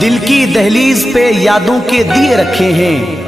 दिल की दहलीज पे यादों के दिए रखे हैं।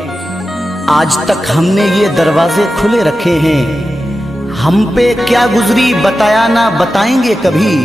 आज तक हमने ये दरवाजे खुले रखे हैं। हम पे क्या गुजरी बताया ना बताएँगे कभी।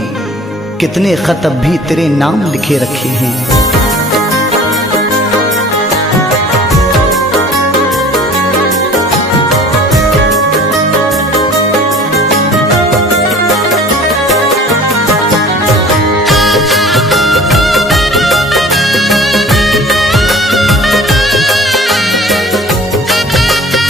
कितने खत भी तेरे नाम लिखे रखे हैं।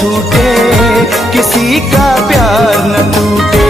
छूटे, किसी का प्यार न टूटे,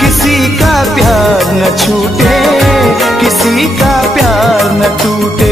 किसी का प्यार न छूटे, किसी का प्यार न टूटे।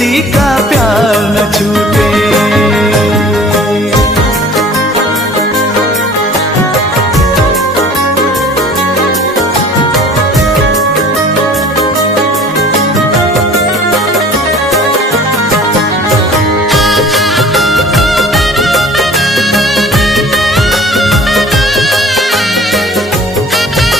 किसी का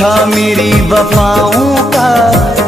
अच्छा मेरी वफाओं का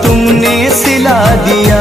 तुमने सिला दिया।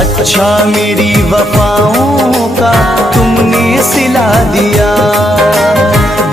अच्छा मेरी वफाओं का तुमने सिला दिया।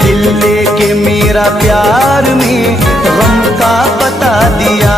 दिल लेके मेरा प्यार में गम का बता दिया।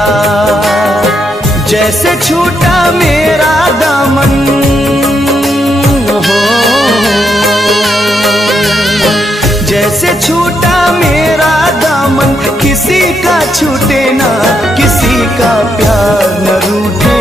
जैसे छूटा मेरा दामन। छूटा मेरा दामन, किसी का छूटे ना, किसी का प्यार न रूठे,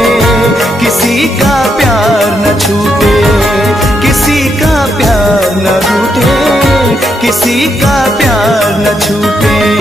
किसी का प्यार न छूटे, किसी का प्यार न रूठे, किसी का प्यार न छूटे।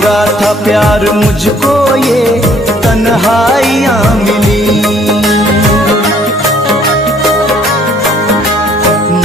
मांगा था प्यार मुझको ये तन्हाइयाँ मिली।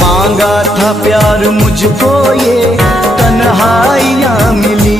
मांगा था प्यार मुझको ये तन्हाइयाँ मिली।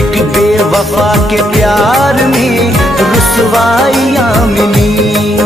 एक बेवफा के प्यार में रुसवाइयाँ मिली।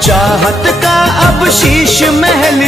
चाहत का अब शीश महल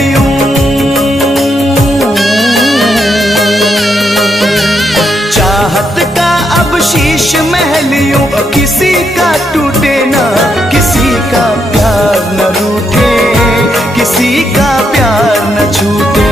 शीश महल यूँ किसी का टूटे ना, किसी का प्यार न रूठे, किसी का प्यार न छूटे,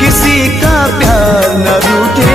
किसी का प्यार न रूठे,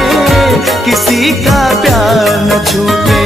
किसी का प्यार न छूटे।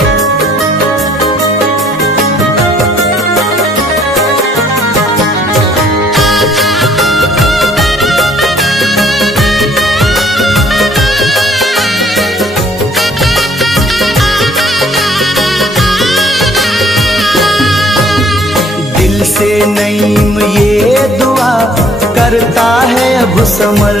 करता है अब समल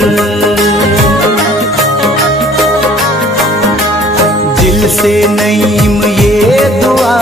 दिल से नईम ये दुआ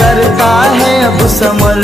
करता है अब समल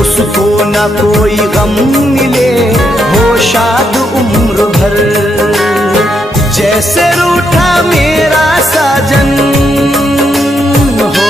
उसको न कोई गम मिले, हो शाद उम्र भर। जैसे रूठा मेरा साजन हो।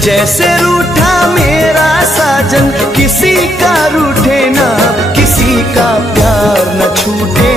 जैसे रूठा साजन किसी का रूठे ना, किसी का प्यार न छूटे,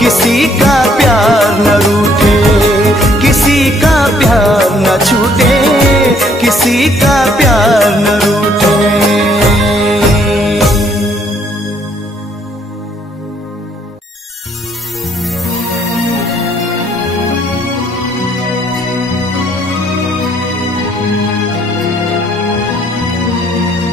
किसी का प्यार न रूठे, किसी का प्यार न छूटे, किसी का प्यार न रूठे।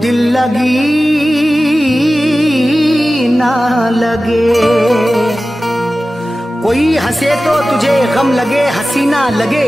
दिल लगी ना लगे। कोई हंसे तो तुझे गम लगे, हँसी ना लगे।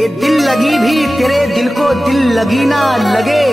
ये दिल लगी भी तेरे दिल को दिल लगी ना लगे।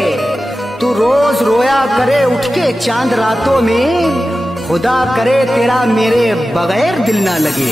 तू रोज रोया करे उठ के चाँद रातों में, खुदा करे तेरा मेरे बगैर दिल ना लगे।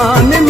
जान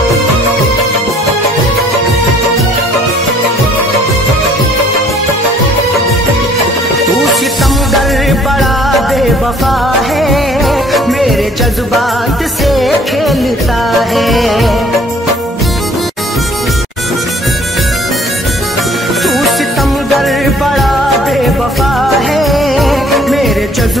मेरे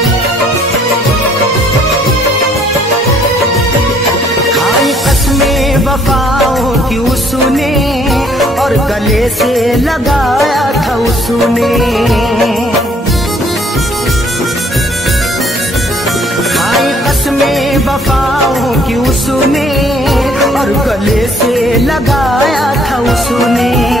से लगाया था उसने।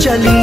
te alinho.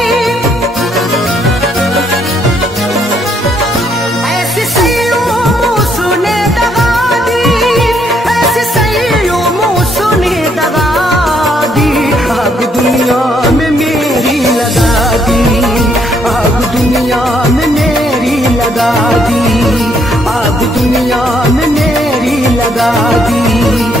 लगा। दी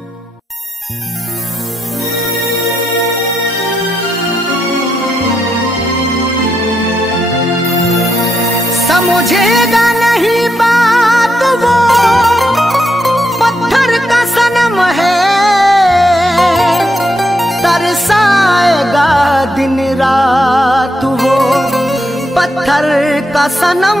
सनम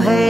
है।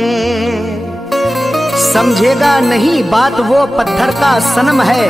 समझेगा नहीं बात वो पत्थर का सनम है।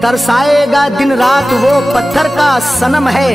तरसाएगा दिन रात वो पत्थर का सनम है।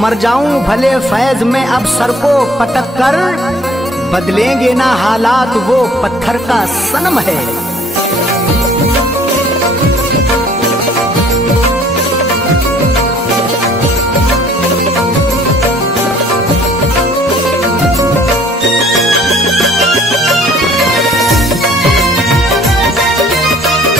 मर जाऊँ भले फैज में अब सर को पटक कर, बदलेंगे ना हालात वो पत्थर का सनम है।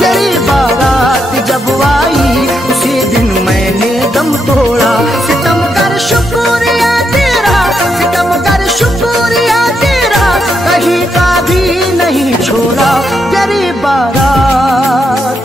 तेरी बारात जब आई, उसी दिन मैंने दम तोड़ा। सितम कर शुक्रिया तेरा, सितम कर शुक्रिया तेरा, कहीं का भी नहीं छोड़ा तेरी बारात।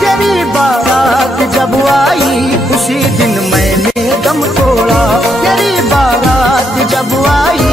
तेरी बारात जब आई, उसी दिन मैंने दम तोड़ा। तेरी बारात जब आई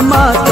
माता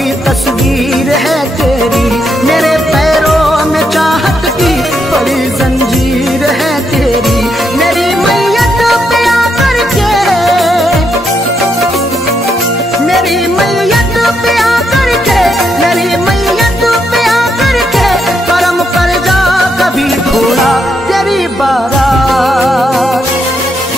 सी तस्वीर है तेरी। मेरे पैरों में चाहत की बड़ी जंजीर।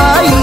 Ay,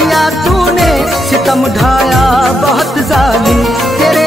किया तूने सितम ढाया बहुत जाली। तेरे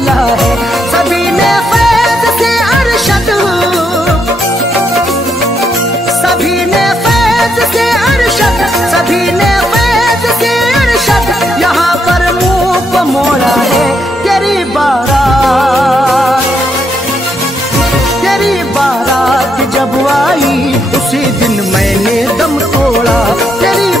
Get it.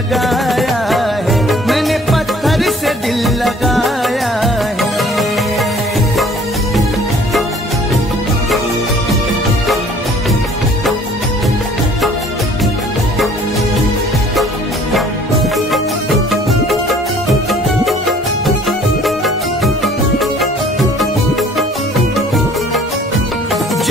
लगाए।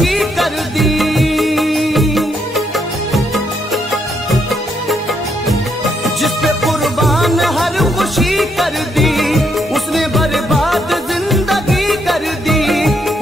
खुशी कर दी। जिस पे कुर्बान हर खुशी कर दी, उसने बर्बाद ज़िंदगी कर दी।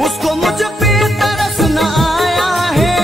उसको मुझ पे तरस न आया है।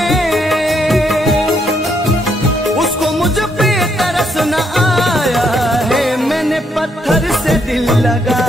उसको मुझ पे तरस न आया है। मैंने पत्थर से दिल लगा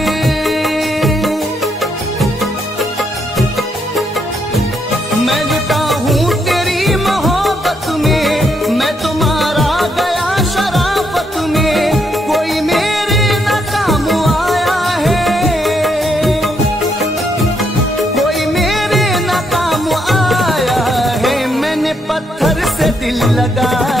दिल लगा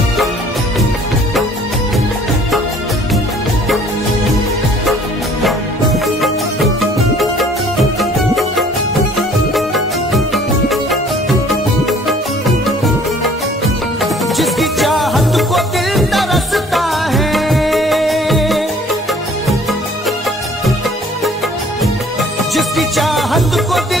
की चाहत को दिल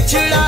बिछड़ा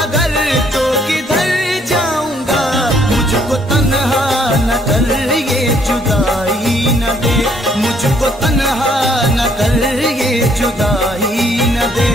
अगर तो किधर जाऊँगा? मुझको तन्हा न कर ये जुदाई न दे। मुझको तन्हा न कर ये जुदाई न दे।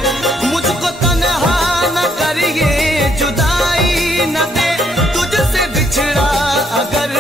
मुझको तन्हा न कर ये जुदाई न दे। तुझसे बिछड़ा, अगर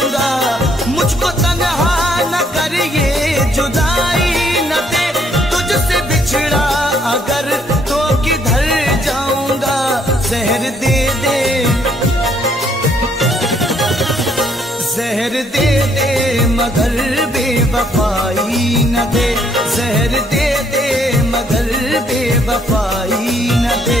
मगर बेवफाई न दे। जहर दे दे, मगर बेवफाई न दे।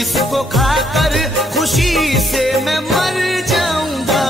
इसको खाकर खुशी से मैं मर जाऊँगा।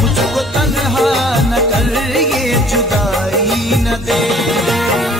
मुझको तन्हा न कर ये जुदाई न दे।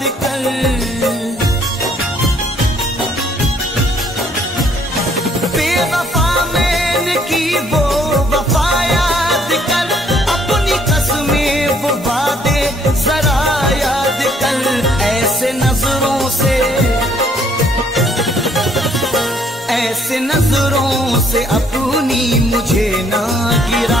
ऐसे नज़रों से अपनी मुझे ना गिरा।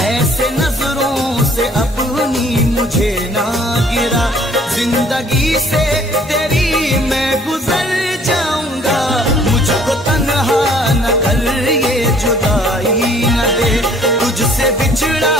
ऐसे नज़रों से अपनी मुझे ना गिरा। ज़िंदगी से तेरी मैं गुजर जाऊँगा। मुझको तनहा न कर ये जुदाई न दे। तुझसे बिछड़ा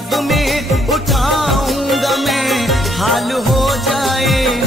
के उठाऊँगा, मैं हाल हो जाए।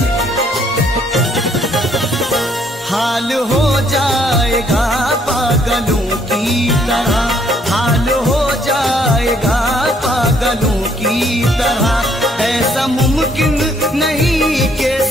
हाल हो जाएगा पागलों की तरह। हाल हो जाएगा पागलों की तरह। ऐसा मुमकिन नहीं के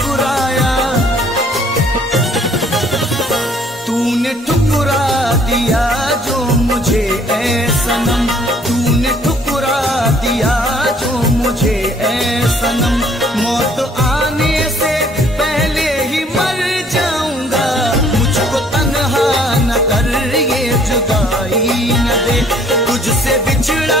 तुझसे बिछड़ा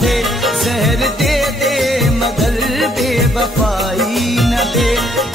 दे, जहर दे दे, मगर बेवफाई न दे।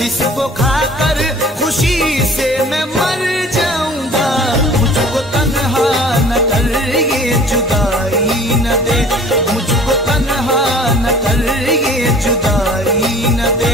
इसको खाकर खुशी से मैं मर जाऊँगा। मुझको तनहा न कर ये जुदाई न दे। मुझको तनहा न कर ये जुदाई न दे।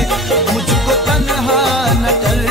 मुझको तन्हा न कर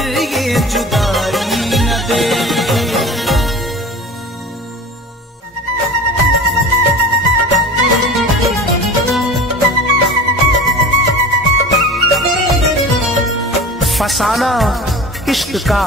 इश्क का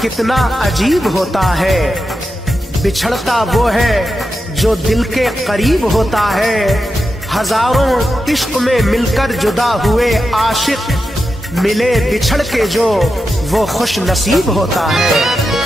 कितना अजीब होता है। बिछड़ता वो है जो दिल के करीब होता है। हज़ारों इश्क में मिलकर जुदा हुए आशिक मिले बिछड़ के जो वो खुश नसीब होता है।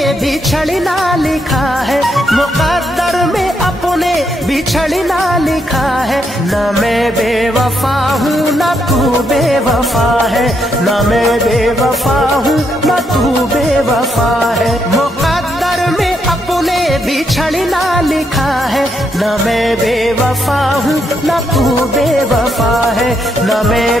बिछड़ना लिखा है। मुकद्दर में अपने बिछड़ना लिखा है। न मैं बेवफा हूँ, न तू बेवफा है। न मैं बेवफा हूँ, न तू बेवफा है। मुकद्दर में अपने बिछड़ना लिखा है। न मैं बेवफा हूँ, न तू बेवफा है। न मैं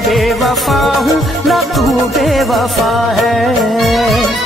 बेवफा हूँ, न तू बेवफा है।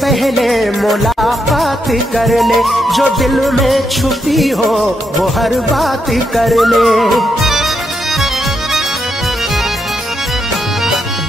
पहले मुलाकात कर ले, जो दिल में छुपी हो, वो हर बात कर ले।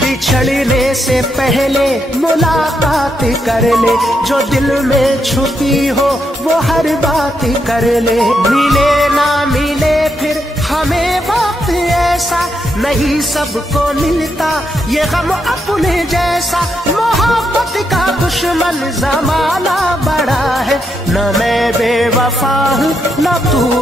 बिछड़ने से पहले मुलाकात कर ले, जो दिल में छुपी हो, वो हर बात कर ले। मिले ना मिले फिर हमें वक्त ऐसा नहीं सबको मिलता, ये हम अपने जैसा। मोहब्बत का दुश्मन जमाना बड़ा है। न मैं बेवफा हूँ, न तू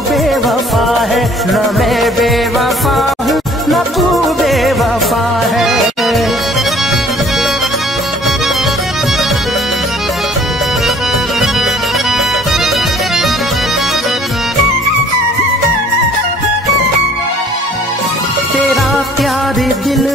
बेवफा है। न मैं बेवफा हूँ, न तू बेवफा है।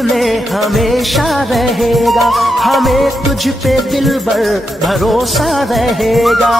में हमेशा रहेगा। हमें तुझ पे दिल भर भरोसा रहेगा।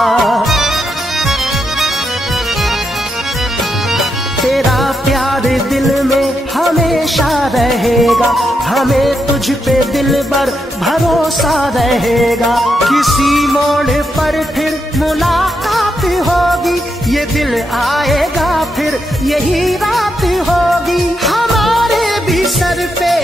तेरा प्यार दिल में हमेशा रहेगा। हमें तुझ पे दिल भर भरोसा रहेगा। किसी मोड़ पर फिर मुलाकात होगी। ये दिल आएगा, फिर यही रात होगी।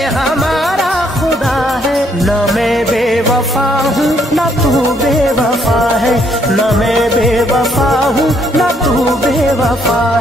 हमारा खुदा है। न मैं बेवफा हूँ, न तू बेवफा है। न मैं बेवफा हूँ, न तू बेवफा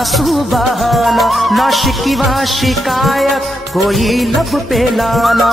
आँसू बहाना न शिकवा शिकायत, कोई लब पे लाना।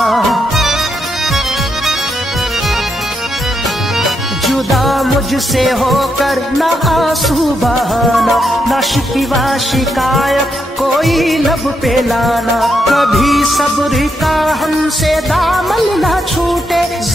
जुदा मुझसे होकर न आँसू बहाना न शिकवा शिकायत, कोई लब पे लाना। कभी सब्र का हमसे दामन न छूटे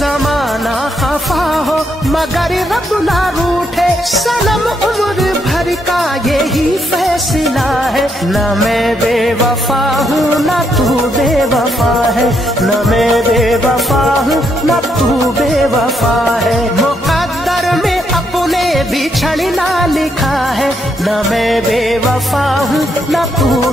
जमाना खफा हो, मगर रब ना रूठे, सनम उम्र भर का यही फैसला है। न मैं बेवफा हूँ, न तू बेवफा है। न मैं बेवफा हूँ, न तू बेवफा है। मुकद्दर में अपने बिछड़ना लिखा है। न मैं बेवफा हूँ, न तू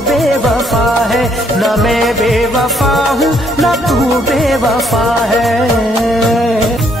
बेवफा है। न मैं बेवफा हूँ, न तू बेवफा है।